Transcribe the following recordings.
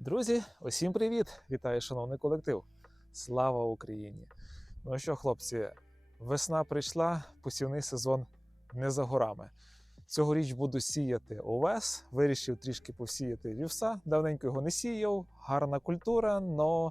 Друзі, усім привіт! Вітаю, шановний колектив! Слава Україні! Ну що, хлопці, весна прийшла, посівний сезон не за горами. Цьогоріч буду сіяти овес. Вирішив трішки посіяти вівса. Давненько його не сіяв. Гарна культура, але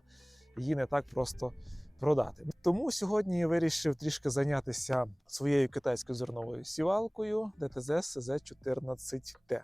її не так просто продати. Тому сьогодні вирішив трішки зайнятися своєю китайською зерновою сівалкою DTZ CZ14T.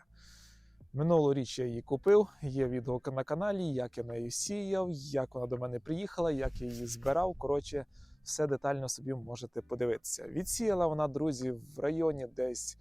Минулоріч я її купив. Є відгук на каналі, як я нею сіяв, як вона до мене приїхала, як я її збирав. Коротше, все детально собі можете подивитися. Відсіяла вона, друзі, в районі десь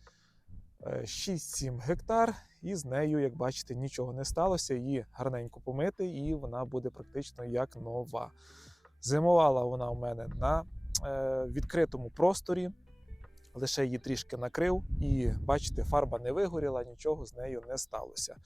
е, 6-7 гектар, і з нею, як бачите, нічого не сталося. Її гарненько помити, і вона буде практично як нова. Зимувала вона у мене на е, відкритому просторі лише її трішки накрив, і бачите, фарба не вигоріла, нічого з нею не сталося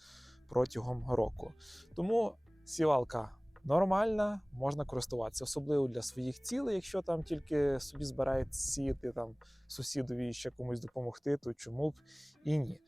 протягом року. Тому сівалка нормальна, можна користуватися, особливо для своїх цілей. Якщо там тільки собі збирається сіяти там сусідові ще комусь допомогти, то чому б і ні.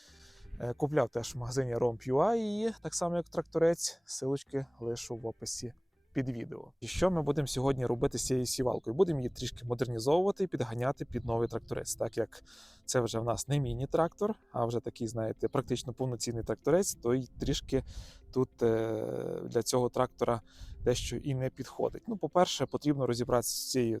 Е, Купляв теж в магазині Romp.ua її, так само як тракторець. Силочки лишу в описі під відео. І що ми будемо сьогодні робити з цією сівалкою? Будемо її трішки модернізовувати і підганяти під новий тракторець, так як це вже в нас не міні-трактор, а вже такий, знаєте, практично повноцінний тракторець, то й трішки тут е, для цього трактора дещо і не підходить. Ну, по-перше, потрібно розібратися з цією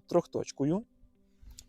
трьохточкою.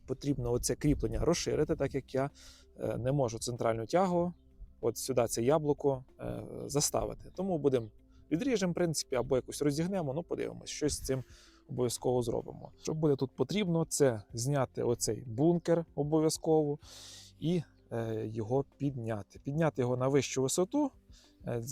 Потрібно оце кріплення розширити, так як я е, не можу центральну тягу, от сюди це яблуко е, заставити. Тому будемо відріжемо, в принципі, або якось розігнемо, ну подивимось, щось з цим обов'язково зробимо. Що буде тут потрібно, це зняти оцей бункер обов'язково і е, його підняти. Підняти його на вищу висоту. Е,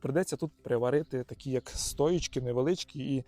придеться тут приварити такі, як стоїчки невеличкі, і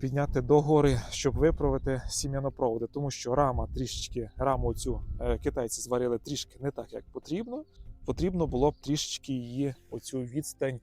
підняти догори, щоб виправити сім'янопроводи, тому що рама трішечки, раму цю е, китайці зварили трішки не так, як потрібно. Потрібно було б трішечки її оцю відстань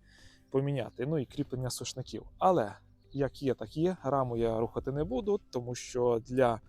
поміняти. Ну і кріплення сушників. Але як є, так є. Раму я рухати не буду, тому що для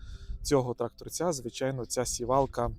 цього тракторця, звичайно, ця сівалка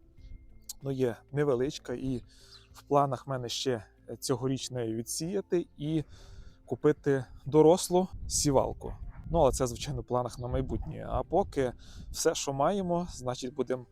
ну, є невеличка, і в планах в мене ще цьогоріч нею відсіяти і купити дорослу сівалку. Ну, але це, звичайно, в планах на майбутнє. А поки все, що маємо, значить, будемо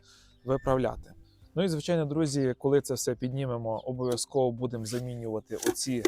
виправляти. Ну і звичайно, друзі, коли це все піднімемо, обов'язково будемо замінювати оці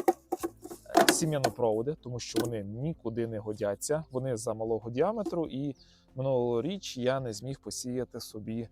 сім'янопроводи, тому що вони нікуди не годяться. Вони за малого діаметру, і минулоріч я не зміг посіяти собі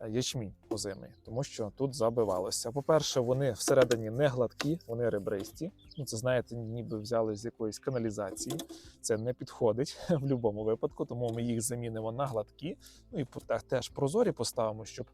е, ячмінь озимий, тому що тут забивалося. По-перше, вони всередині не гладкі, вони ребристі. Ну, це знаєте, ніби взяли з якоїсь каналізації. Це не підходить в будь-якому випадку, тому ми їх замінимо на гладкі. Ну і теж прозорі поставимо, щоб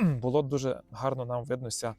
було дуже гарно нам виднося,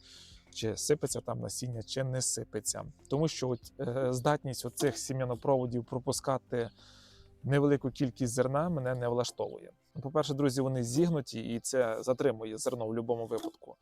чи сипеться там насіння, чи не сипеться. Тому що от, е, здатність оцих сім'янопроводів пропускати невелику кількість зерна мене не влаштовує. По-перше, друзі, вони зігнуті, і це затримує зерно в будь-якому випадку.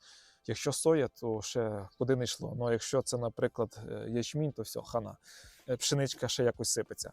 Якщо соя, то ще куди не йшло. Ну якщо це, наприклад, е, ячмінь, то все, хана. Е, Пшеничка ще якось сипеться.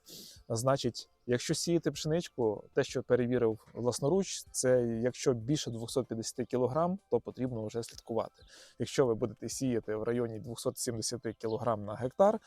Значить, якщо сіяти пшеничку, те, що перевірив власноруч, це якщо більше 250 кг, то потрібно вже слідкувати. Якщо ви будете сіяти в районі 270 кг на гектар,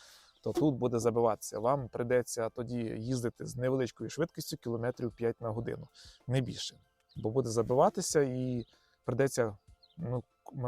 то тут буде забиватися. Вам прийдеться тоді їздити з невеличкою швидкістю кілометрів 5 на годину, не більше. Бо буде забиватися і прийдеться ну,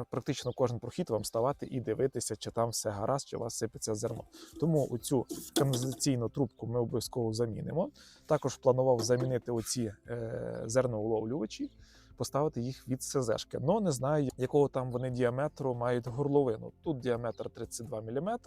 практично кожен прохід вам ставати і дивитися, чи там все гаразд, чи у вас сипеться зерно. Тому оцю каналізаційну трубку ми обов'язково замінимо. Також планував замінити оці е, зерноуловлювачі, поставити їх від СЗшки. Но не знаю, якого там вони діаметру мають горловину. Тут діаметр 32 мм.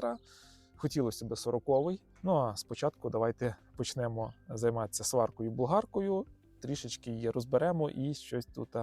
Хотілося б 40-й. Ну а спочатку давайте почнемо займатися сваркою-булгаркою. Трішечки її розберемо і щось тут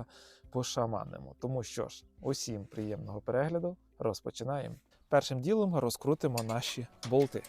пошаманимо. Тому що ж, усім приємного перегляду. Розпочинаємо. Першим ділом розкрутимо наші болти.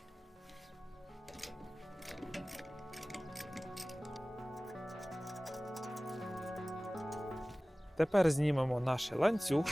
Тепер знімемо наш ланцюг.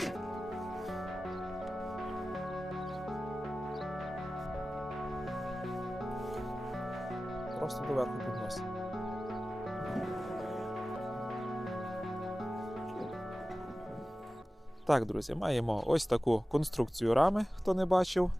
Так, друзі, маємо ось таку конструкцію рами, хто не бачив.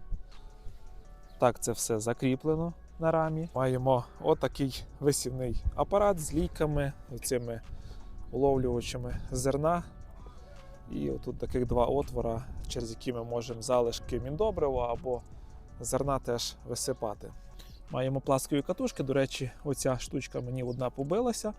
Отак це все закріплено на рамі. Маємо отакий висівний апарат з лійками, цими уловлювачами зерна. І отут таких два отвора, через які ми можемо залишки міндобрива або зерна теж висипати. Маємо пластикові катушки. До речі, оця штучка мені одна побилася,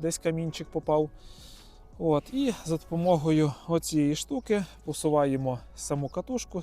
десь камінчик попав. От, і за допомогою оцієї штуки посуваємо саму катушку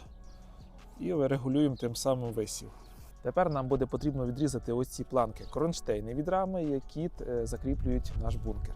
і регулюємо тим самим висів. Тепер нам буде потрібно відрізати ось ці планки кронштейни від рами, які е, закріплюють наш бункер.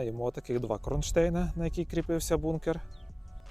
Маємо отаких два кронштейни, на які кріпився бункер.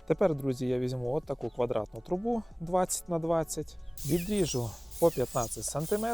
Тепер, друзі, я візьму от таку квадратну трубу 20 на 20, відріжу по 15 см.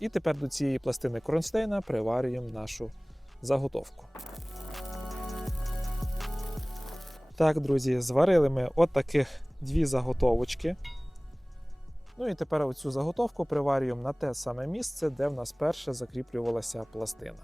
І тепер до цієї пластини кронштейна приварюємо нашу заготовку. Так, друзі, зварили ми от таких дві заготовочки. Ну і тепер оцю заготовку приварюємо на те саме місце, де в нас перше закріплювалася пластина.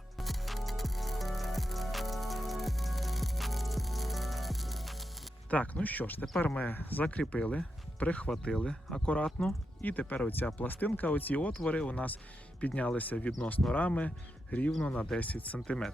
Так, ну що ж, тепер ми закріпили, прихватили акуратно. І тепер оця пластинка, оці отвори у нас піднялися відносно рами рівно на 10 см.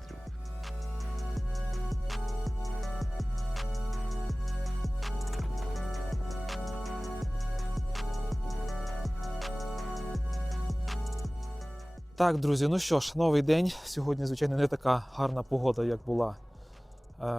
Так, друзі, ну що ж, новий день. Сьогодні, звичайно, не така гарна погода, як була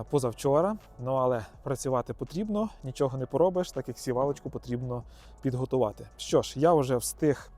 позавчора. Ну але працювати потрібно, нічого не поробиш, так як сівалочку потрібно підготувати. Що ж, я вже встиг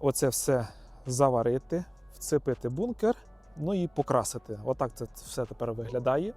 оце все заварити, вцепити бункер, ну і покрасити. Отак це все тепер виглядає.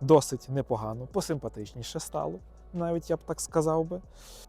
Досить непогано, посимпатичніше стало, навіть я б так сказав би.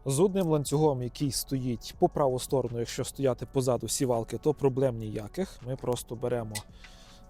З одним ланцюгом, який стоїть по праву сторону, якщо стояти позаду сівалки, то проблем ніяких. Ми просто беремо,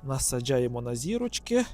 насаджаємо на зірочки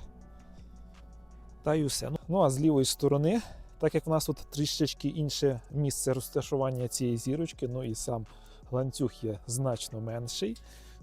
та й усе. Ну а з лівої сторони, так як в нас тут трішечки інше місце розташування цієї зірочки, ну і сам ланцюг є значно менший,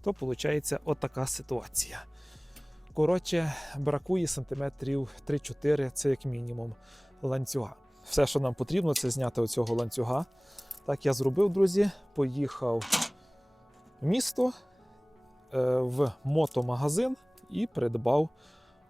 то виходить отака ситуація. Коротше, бракує сантиметрів 3-4, це як мінімум ланцюга. Все, що нам потрібно, це зняти оцього ланцюга. Так я зробив, друзі. Поїхав в місто е, в мотомагазин і придбав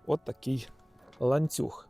от такий ланцюг.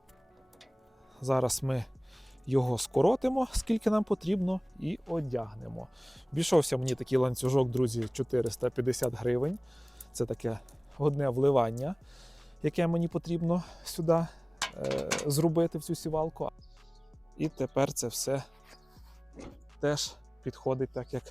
Зараз ми його скоротимо, скільки нам потрібно, і одягнемо. Обійшовся мені такий ланцюжок, друзі, 450 гривень. Це таке одне вливання, яке мені потрібно сюди е, зробити в цю сівалку. І тепер це все теж підходить так, як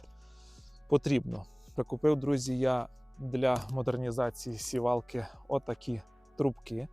потрібно. Прикупив, друзі, я для модернізації сівалки отакі трубки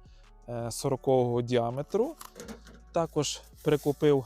40-го діаметру. Також прикупив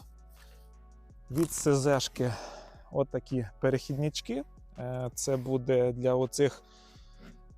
від СЗшки отакі перехіднички. Е, Це буде для оцих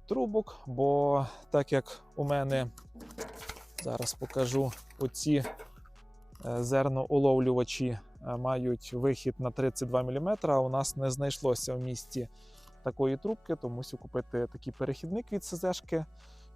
трубок, бо так як у мене зараз покажу оці е, зерноуловлювачі е, мають вихід на 32 мм, а у нас не знайшлося в місті такої трубки, то мусив купити такий перехідник від СЗшки.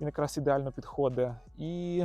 Він якраз ідеально підходить. І,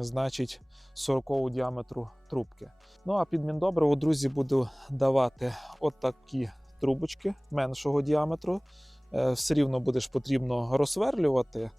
значить, 40 діаметру трубки. Ну а під міндобриво, друзі, буду давати отакі трубочки меншого діаметру. Е, Все рівно будеш потрібно розсверлювати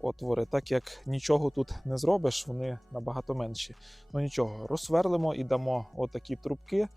отвори, так як нічого тут не зробиш, вони набагато менші. Ну нічого, розсверлимо і дамо отакі трубки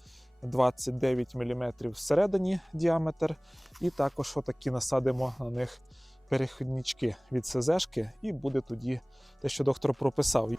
29 мм всередині діаметр, і також отакі насадимо на них перехіднички від СЗшки, і буде тоді те, що доктор прописав.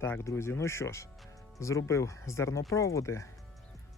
Так, друзі, ну що ж, зробив зернопроводи.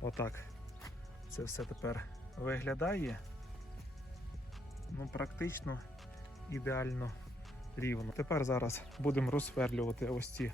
Отак це все тепер виглядає. Ну, практично ідеально рівно. Тепер зараз будемо розсверлювати ось ці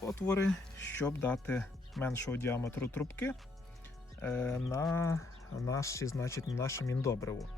отвори, щоб дати меншого діаметру трубки е, на наші, значить, на наше міндобриво.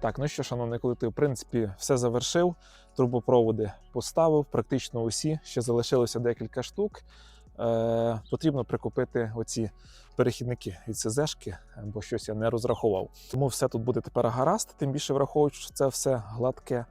Так, ну що, шановний ти, в принципі, все завершив. Трубопроводи поставив, практично усі ще залишилося декілька штук. Е, Потрібно прикупити оці перехідники від СЗшки, бо щось я не розрахував. Тому все тут буде тепер гаразд, тим більше враховуючи, що це все гладке.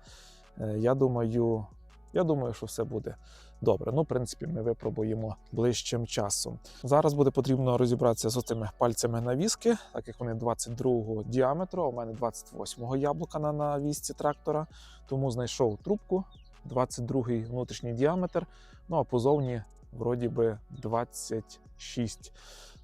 Е, я думаю, я думаю, що все буде добре. Ну, в принципі, ми випробуємо ближчим часом. Зараз буде потрібно розібратися з оцими пальцями навіски, так як вони 22-го діаметру, а у мене 28-го яблука на навісці трактора. Тому знайшов трубку 22-й внутрішній діаметр. Ну а позовні вроді би 26.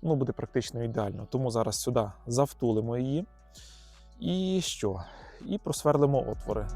Ну, буде практично ідеально. Тому зараз сюди завтулимо її. І що? І просверлимо отвори.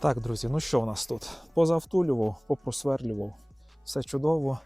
Так, друзі, ну що у нас тут? Позавтулював, попросверлював. Все чудово,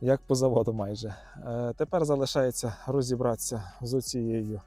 як по заводу майже. Е, тепер залишається розібратися з оцією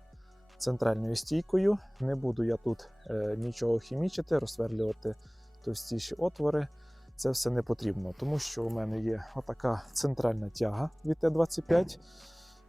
центральною стійкою. Не буду я тут е, нічого хімічити, розсверлювати товстіші отвори. Це все не потрібно, тому що у мене є отака центральна тяга від Т-25.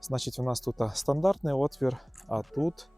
Значить, у нас тут стандартний отвір, а тут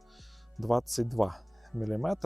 22 мм.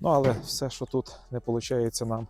Ну, але все, що тут не виходить нам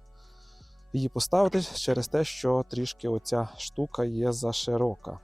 її поставити через те, що трішки оця штука є заширока.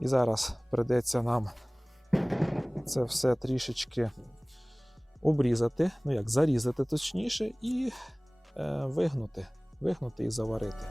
І зараз прийдеться нам це все трішечки обрізати, ну як зарізати точніше, і е, вигнути, вигнути і заварити.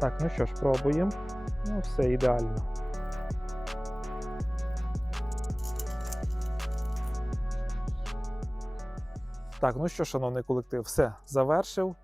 Так, ну що ж, пробуємо. Ну, все ідеально. Так, ну що, шановний колектив, все завершив.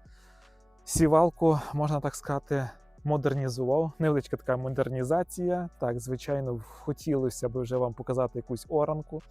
Сівалку, можна так сказати, модернізував. Невеличка така модернізація. Так, звичайно, хотілося б вже вам показати якусь оранку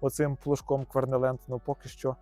оцим плужком Квернеленд. Ну поки що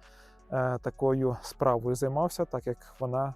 е, такою справою займався, так як вона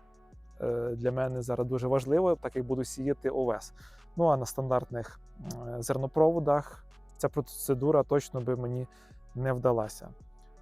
е, для мене зараз дуже важлива, так як буду сіяти овес. Ну а на стандартних е, зернопроводах ця процедура точно би мені не вдалася.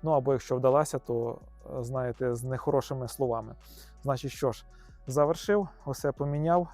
Ну або якщо вдалася, то е, знаєте, з нехорошими словами. Значить, що ж, завершив, усе поміняв.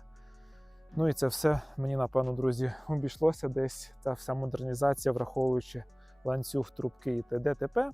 Ну і це все мені, напевно, друзі, обійшлося десь ця вся модернізація, враховуючи ланцюг, трубки і т.д. т.п.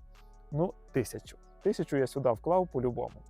Ну, тисячу. Тисячу я сюди вклав по-любому.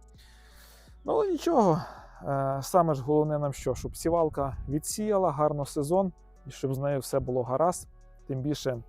Ну, нічого. Е, Саме ж головне нам що, щоб сівалка відсіяла гарно сезон, і щоб з нею все було гаразд. Тим більше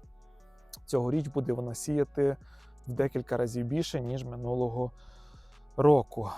цьогоріч буде вона сіяти в декілька разів більше, ніж минулого року.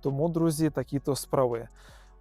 Тому, друзі, такі-то справи.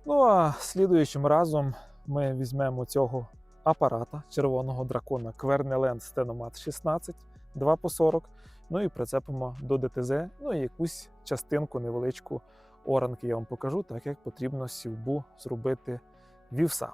Ну а слідуючим разом ми візьмемо цього апарата червоного дракона Квернеленд Stenomat 16 2 по 40. Ну і прицепимо до ДТЗ, ну і якусь частинку невеличку оранки я вам покажу, так як потрібно сівбу зробити вівса.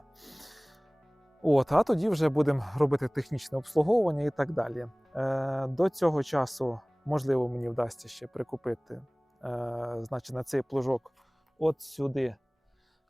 От, а тоді вже будемо робити технічне обслуговування і так далі. Е, До цього часу, можливо, мені вдасться ще прикупити е, значить, на цей плужок от сюди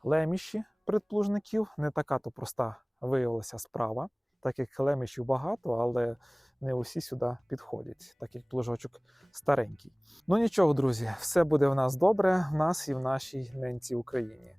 леміші предплужників. Не така то проста виявилася справа, так як лемішів багато, але не усі сюди підходять, так як плужочок старенький. Ну нічого, друзі, все буде в нас добре, в нас і в нашій ненці Україні.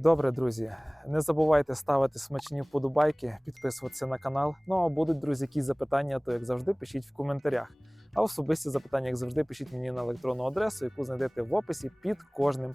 Добре, друзі, не забувайте ставити смачні вподобайки, підписуватися на канал. Ну а будуть, друзі, якісь запитання, то як завжди, пишіть в коментарях. А особисті запитання, як завжди, пишіть мені на електронну адресу, яку знайдете в описі під кожним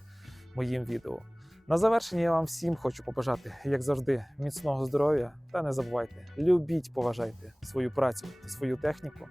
моїм відео. На завершення я вам всім хочу побажати, як завжди, міцного здоров'я та не забувайте, любіть, поважайте свою працю, свою техніку.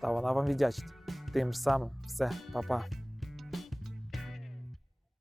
Та вона вам віддячить. Тим самим все, па-па.